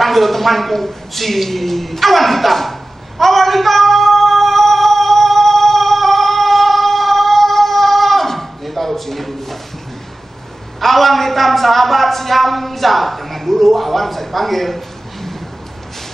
panggil temanku si awan hitam. Awan hitam. Ini taruh sini dulu. Awan hitam sahabat si Hamzah. Jangan dulu awan bisa dipanggil.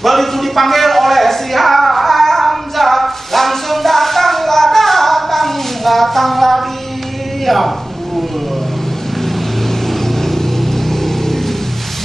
Begitu dipanggil oleh si Hamzah, langsung datanglah, datang, datanglah dia.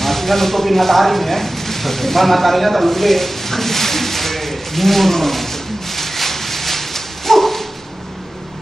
Masih kan nutupin matahari nih ya. Cuman mataharinya terlalu gede. Uh.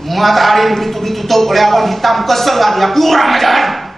Matahari begitu ditutup oleh awan hitam, kesel lah dia, kurang ajar.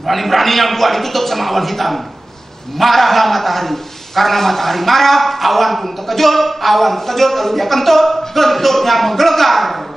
Berani-beraninya gua ditutup sama awan hitam. Marahlah matahari. Karena matahari marah, awan pun terkejut, awan terkejut, lalu dia kentut, kentutnya menggelegar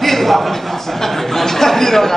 di ruang di ruang.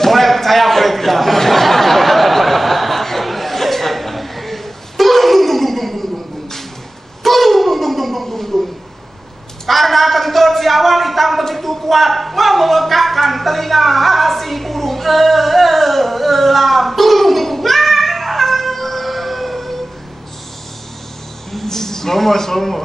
Boleh percaya, boleh tidak. Karena kentut si awan hitam begitu kuat memekakkan telinga si burung elam. Slomo, slomo.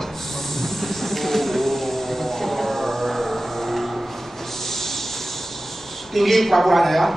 tinggi pelaburannya ya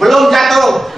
belum jatuh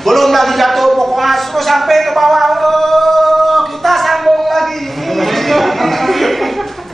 belum lagi jatuh pokoknya terus sampai ke bawah oh, kita sambung lagi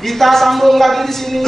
kita sambung lagi di sini.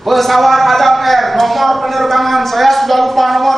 Pesawat Adam Air nomor penerbangan. Saya sudah lupa nomor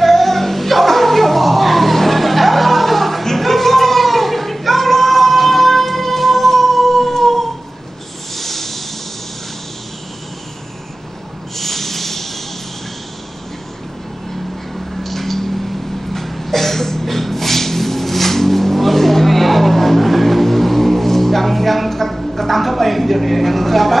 yang yang ke- ketangkep apa yang dia yang ke apa?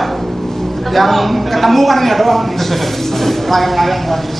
Yang ketemu kan ya doang. Layang-layang lagi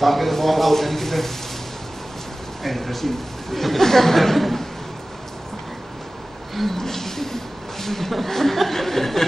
tampil ke bawah laut ini kita. Eh dari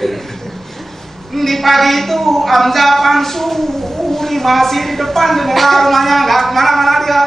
di pagi itu Hamzah Pansuri masih di depan di rumahnya nggak ke mana-mana dia.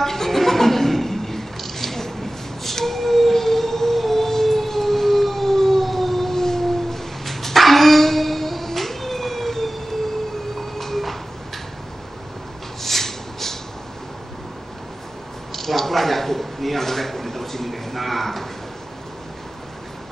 Pura-pura jatuh ini yang repot nih terus sini deh nah.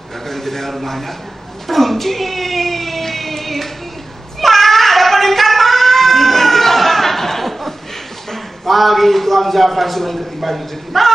Kira-kira di jendela rumahnya Peluncit Ma, dapat ikan ma. Pagi itu Hamzah suruh ketimbang rezeki. Ma,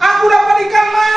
aku dapat ikan ma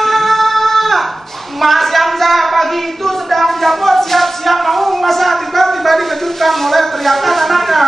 Mas Hamzah pagi itu sedang japot siap-siap mau masak tiba-tiba dikejutkan oleh teriakan anaknya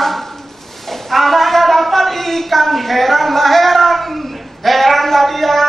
Anaknya dapat ikan, heranlah heran, heranlah dia.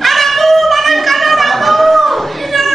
Anakku, mana ikan anakku? Ini.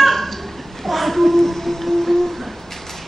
Waduh,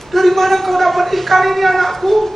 dari mana kau dapat ikan ini anakku?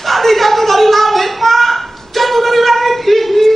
Tadi jatuh dari langit, Mak. Jatuh dari langit ini.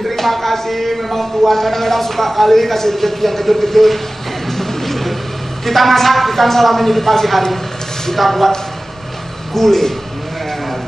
Terima kasih, memang Tuhan kadang-kadang suka kali kasih rezeki yang kejut-kejut. Kita masak ikan salam ini pagi hari. Kita buat gulai. Nah.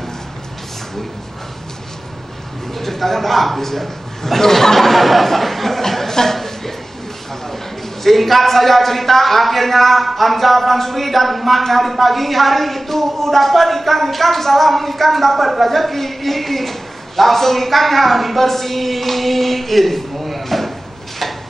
Itu ceritanya udah habis ya. Singkat saja cerita, akhirnya Hamzah Pansuri dan emaknya di pagi hari itu dapat ikan-ikan salam ikan dapat rezeki. Langsung ikannya dibersihin.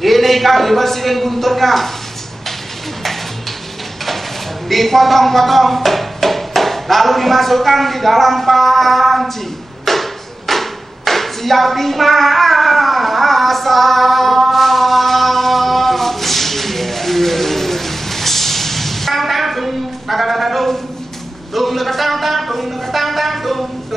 Ini ikan dibersihin buntutnya. Dipotong-potong. Lalu dimasukkan di dalam panci. Siap dimasak.